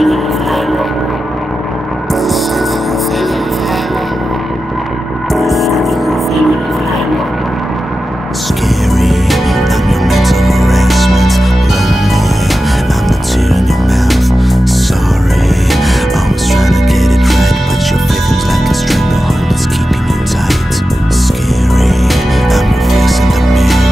何?